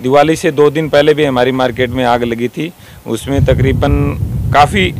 दिवाली से दो दिन पहले भी हमारी मार्केट में आग लगी थी। उसमें तकरीबन काफ़ी,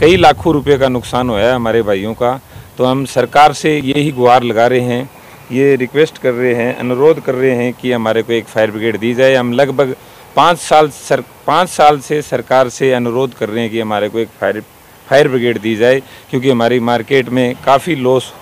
कई लाखों रुपए का नुकसान हुआ है हमारे भाइयों का। तो हम सरकार से यही गुहार लगा रहे हैं, ये रिक्वेस्ट कर रहे हैं, अनुरोध कर रहे हैं कि हमारे को एक फायर ब्रिगेड दी जाए। हम लगभग पाँच साल सर, पाँच साल से सरकार से अनुरोध कर रहे हैं कि हमारे को एक फायर फायर ब्रिगेड दी जाए, क्योंकि हमारी मार्केट में काफ़ी लॉस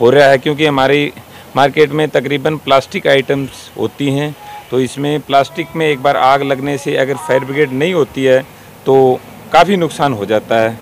हो रहा है, क्योंकि हमारी मार्केट में तकरीबन प्लास्टिक आइटम्स होती हैं। तो इसमें प्लास्टिक में एक बार आग लगने से अगर फायर ब्रिगेड नहीं होती है तो काफ़ी नुकसान हो जाता है।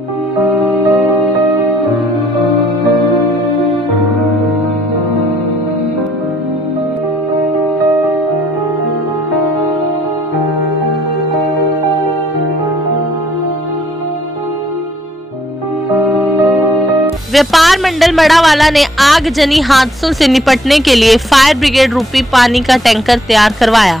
व्यापार मंडल मड़ावाला ने आगजनी हादसों से निपटने के लिए फायर ब्रिगेड रूपी पानी का टैंकर तैयार करवाया।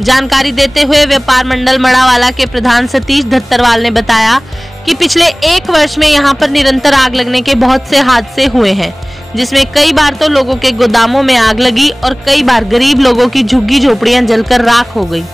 जानकारी देते हुए व्यापार मंडल मड़ावाला के प्रधान सतीश धत्तरवाल ने बताया कि पिछले एक वर्ष में यहाँ पर निरंतर आग लगने के बहुत से हादसे हुए हैं, जिसमें कई बार तो लोगों के गोदामों में आग लगी और कई बार गरीब लोगों की झुग्गी झोपड़ियाँ जलकर राख हो गई।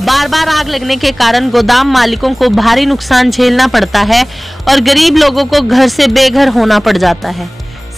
बार बार आग लगने के कारण गोदाम मालिकों को भारी नुकसान झेलना पड़ता है और गरीब लोगों को घर से बेघर होना पड़ जाता है।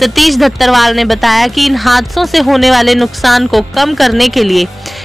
सतीश धत्तरवाल ने बताया कि इन हादसों से होने वाले नुकसान को कम करने के लिए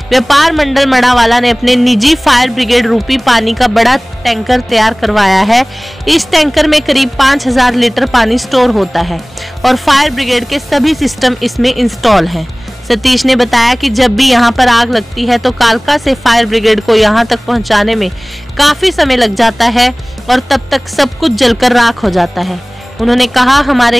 व्यापार मंडल मड़ावाला ने अपने निजी फायर ब्रिगेड रूपी पानी का बड़ा टैंकर तैयार करवाया है। इस टैंकर में करीब 5000 लीटर पानी स्टोर होता है और फायर ब्रिगेड के सभी सिस्टम इसमें इंस्टॉल हैं। सतीश ने बताया कि जब भी यहाँ पर आग लगती है तो कालका से फायर ब्रिगेड को यहाँ तक पहुँचाने में काफ़ी समय लग जाता है और तब तक सब कुछ जलकर राख हो जाता है। उन्होंने कहा, हमारे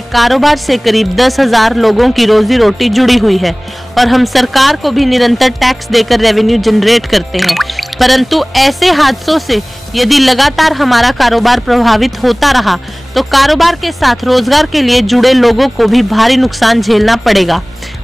कारोबार से करीब दस हज़ार लोगों की रोजी रोटी जुड़ी हुई है और हम सरकार को भी निरंतर टैक्स देकर रेवेन्यू जनरेट करते हैं। परंतु ऐसे हादसों से यदि लगातार हमारा कारोबार प्रभावित होता रहा तो कारोबार के साथ रोज़गार के लिए जुड़े लोगों को भी भारी नुकसान झेलना पड़ेगा।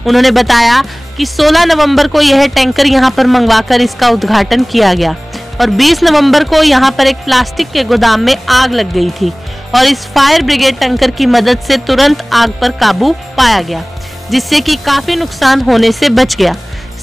उन्होंने बताया कि 16 नवंबर को यह टैंकर यहाँ पर मंगवाकर इसका उद्घाटन किया गया और 20 नवंबर को यहाँ पर एक प्लास्टिक के गोदाम में आग लग गई थी और इस फायर ब्रिगेड टैंकर की मदद से तुरंत आग पर काबू पाया गया, जिससे कि काफ़ी नुकसान होने से बच गया।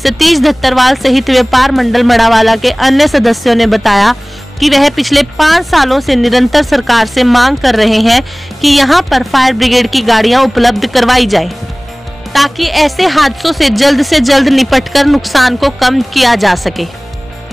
सतीश धत्तरवाल सहित व्यापार मंडल मड़ावाला के अन्य सदस्यों ने बताया कि वह पिछले पाँच सालों से निरंतर सरकार से मांग कर रहे हैं कि यहाँ पर फायर ब्रिगेड की गाड़ियाँ उपलब्ध करवाई जाए। ताकि ऐसे हादसों से जल्द से जल्द निपटकर नुकसान को कम किया जा सके।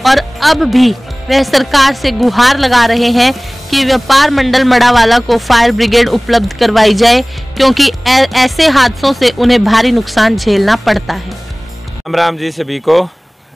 और अब भी वह सरकार से गुहार लगा रहे हैं कि व्यापार मंडल मड़ावाला को फायर ब्रिगेड उपलब्ध करवाई जाए, क्योंकि ऐसे हादसों से उन्हें भारी नुकसान झेलना पड़ता है। राम राम जी सभी को,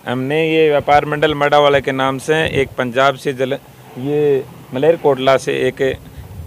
हमने ये व्यापार मंडल मड़ावाला के नाम से एक पंजाब से जल, ये मलेर कोटला से एक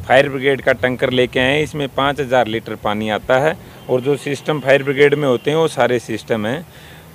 फायर ब्रिगेड का टंकर लेके आए इसमें पाँच हज़ार लीटर पानी आता है। और जो सिस्टम फायर ब्रिगेड में होते हैं, वो सारे सिस्टम हैं।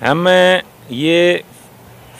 हम ये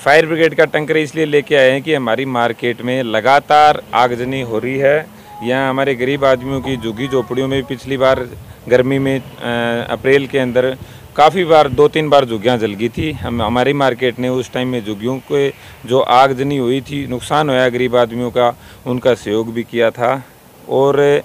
फायर ब्रिगेड का टंकर इसलिए लेके आए हैं कि हमारी मार्केट में लगातार आगजनी हो रही है। यहाँ हमारे गरीब आदमियों की झुग्गी झोपड़ियों में पिछली बार गर्मी में अप्रैल के अंदर काफ़ी बार दो तीन बार झुग्गियाँ जल गई थी। हम, हमारी मार्केट ने उस टाइम में झुग्गियों के जो आगजनी हुई थी, नुकसान हुआ गरीब आदमियों का, उनका सहयोग भी किया था। और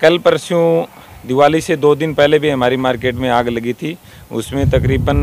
कल परसों दिवाली से दो दिन पहले भी हमारी मार्केट में आग लगी थी। उसमें तकरीबन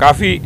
काफ़ी,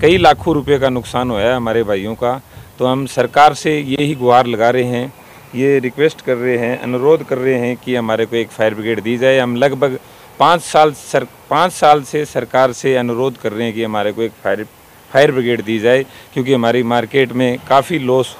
कई लाखों रुपए का नुकसान हुआ है हमारे भाइयों का। तो हम सरकार से यही गुहार लगा रहे हैं, ये रिक्वेस्ट कर रहे हैं, अनुरोध कर रहे हैं कि हमारे को एक फायर ब्रिगेड दी जाए। हम लगभग पाँच साल सर, पाँच साल से सरकार से अनुरोध कर रहे हैं कि हमारे को एक फायर फायर ब्रिगेड दी जाए, क्योंकि हमारी मार्केट में काफ़ी लॉस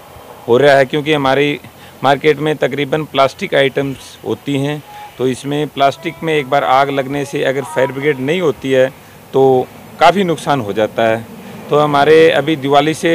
हो रहा है, क्योंकि हमारी मार्केट में तकरीबन प्लास्टिक आइटम्स होती हैं। तो इसमें प्लास्टिक में एक बार आग लगने से अगर फायर ब्रिगेड नहीं होती है तो काफ़ी नुकसान हो जाता है। तो हमारे अभी दिवाली से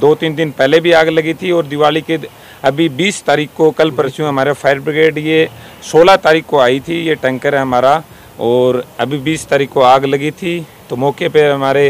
दो तीन दिन पहले भी आग लगी थी और दिवाली के अभी 20 तारीख को, कल परसों हमारा फायर ब्रिगेड ये 16 तारीख को आई थी, ये टैंकर है हमारा, और अभी 20 तारीख को आग लगी थी। तो मौके पे हमारे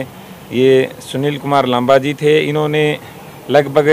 ये सुनील कुमार लांबा जी थे, इन्होंने लगभग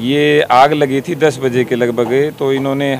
ये आग लगी थी दस बजे के लगभग तो इन्होंने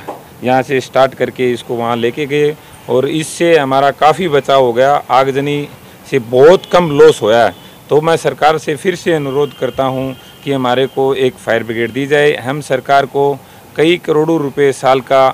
यहाँ से स्टार्ट करके इसको वहाँ लेके गए और इससे हमारा काफ़ी बचाव हो गया। आगजनी से बहुत कम लॉस होया है। तो मैं सरकार से फिर से अनुरोध करता हूँ कि हमारे को एक फायर ब्रिगेड दी जाए। हम सरकार को कई करोड़ों रुपए साल का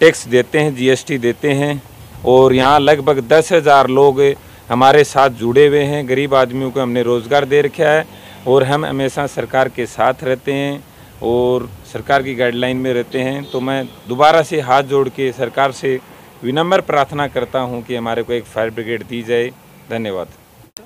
टैक्स देते हैं जीएसटी देते हैं और यहाँ लगभग दस हज़ार लोग हमारे साथ जुड़े हुए हैं। गरीब आदमियों को हमने रोज़गार दे रखा है और हम हमेशा सरकार के साथ रहते हैं। और सरकार की गाइडलाइन में रहते हैं तो मैं दोबारा से हाथ जोड़ के सरकार से विनम्र प्रार्थना करता हूँ कि हमारे को एक फायर ब्रिगेड दी जाए। धन्यवाद।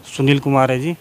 सुनील कुमार है जी।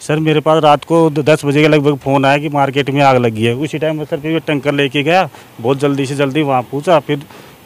सर, मेरे पास रात को दस बजे के लगभग फ़ोन आया कि मार्केट में आग लगी है। उसी टाइम सर फिर टंकर लेके गया, बहुत जल्दी से जल्दी वहाँ पहुँचा। फिर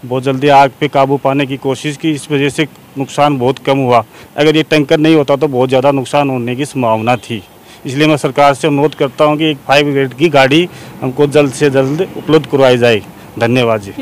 बहुत जल्दी आग पे काबू पाने की कोशिश की, इस वजह से नुकसान बहुत कम हुआ। अगर ये टैंकर नहीं होता तो बहुत ज़्यादा नुकसान होने की संभावना थी। इसलिए मैं सरकार से अनुरोध करता हूँ कि एक फाइव ब्रिगेड की गाड़ी हमको जल्द से जल्द उपलब्ध करवाई जाए। धन्यवाद जी।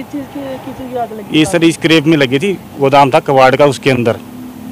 ये सर इस क्रेप में लगी थी गोदाम था कबाड़ का उसके अंदर।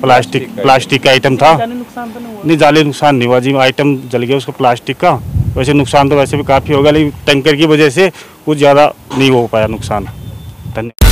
प्लास्टिक प्लास्टिक का आइटम था। तो नहीं जाले नुकसान नहीं हुआ जी आइटम जल गया उसका प्लास्टिक का। वैसे नुकसान तो वैसे भी काफ़ी होगा लेकिन टैंकर की वजह से कुछ ज़्यादा नहीं हो पाया नुकसान। धन्यवाद